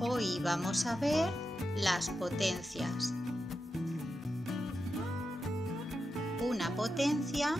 Hoy vamos a ver las potencias. Una potencia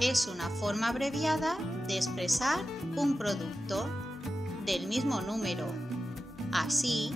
es una forma abreviada de expresar un producto del mismo número. Así,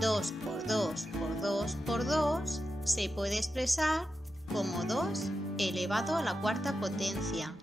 2 por 2 por 2 por 2 se puede expresar como 2 elevado a la cuarta potencia,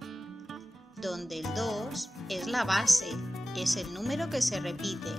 donde el 2 es la base es el número que se repite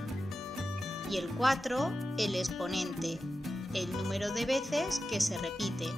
y el 4 el exponente, el número de veces que se repite.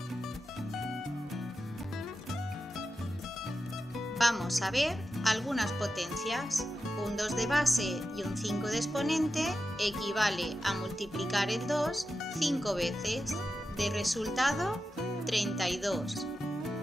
Vamos a ver algunas potencias. Un 2 de base y un 5 de exponente equivale a multiplicar el 2 5 veces. De resultado, 32.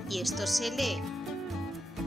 Y esto se lee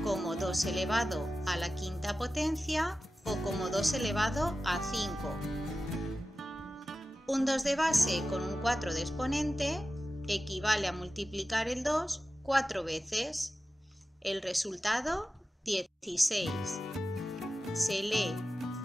como 2 elevado a la quinta potencia o como 2 elevado a 5. Un 2 de base con un 4 de exponente equivale a multiplicar el 2 4 veces. El resultado 16. Se lee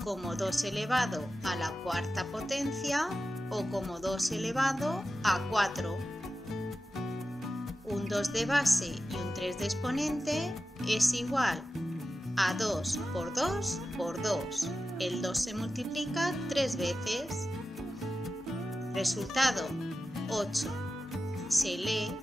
como 2 elevado a la cuarta potencia o como 2 elevado a 4. Un 2 de base y un 3 de exponente es igual a 2 por 2 por 2. El 2 se multiplica 3 veces. Resultado 8. Se lee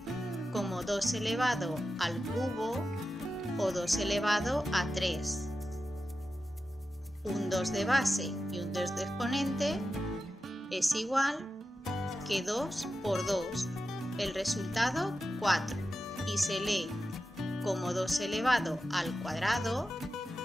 como 2 elevado al cubo o 2 elevado a 3. Un 2 de base y un 2 de exponente es igual que 2 por 2. Resultado 4 y se lee como 2 elevado al cuadrado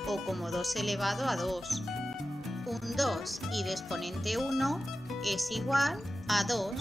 o como 2 elevado a 2. Un 2 y de exponente 1 es igual a 2.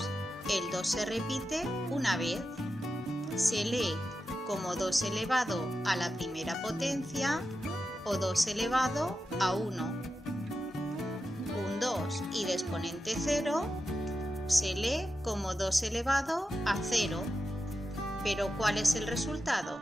El 2 se repite una vez. Se lee como 2 elevado a la primera potencia o 2 elevado a 1. Un 2 y de exponente 0 se lee como 2 elevado a 0. Pero ¿cuál es el resultado?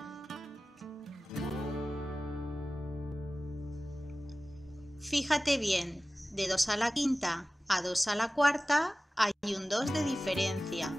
Fíjate bien, de 2 a la quinta a 2 a la cuarta hay un 2 de diferencia.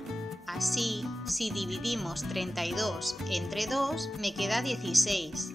Así, si dividimos 32 entre 2, me queda 16.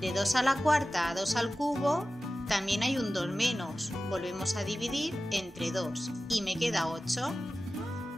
De 2 a la cuarta a 2 al cubo, también hay un 2 menos. Volvemos a dividir entre 2 y me queda 8.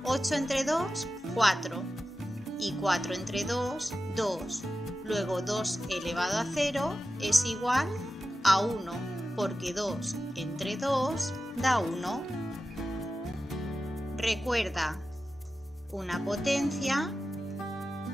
8 entre 2, 4. Y 4 entre 2, 2. Luego 2 elevado a 0 es igual a 1 porque 2 entre 2 da 1. Recuerda, una potencia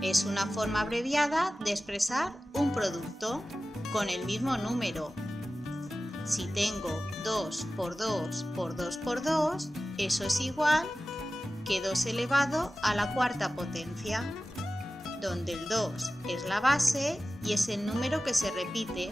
es una forma abreviada de expresar un producto con el mismo número. Si tengo 2 por 2 por 2 por 2, eso es igual que 2 elevado a la cuarta potencia, donde el 2 es la base y es el número que se repite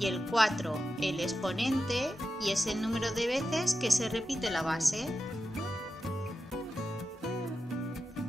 y el 4 el exponente y es el número de veces que se repite la base.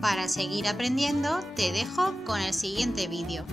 Para seguir aprendiendo te dejo con el siguiente vídeo.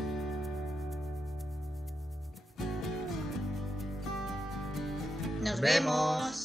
Nos vemos.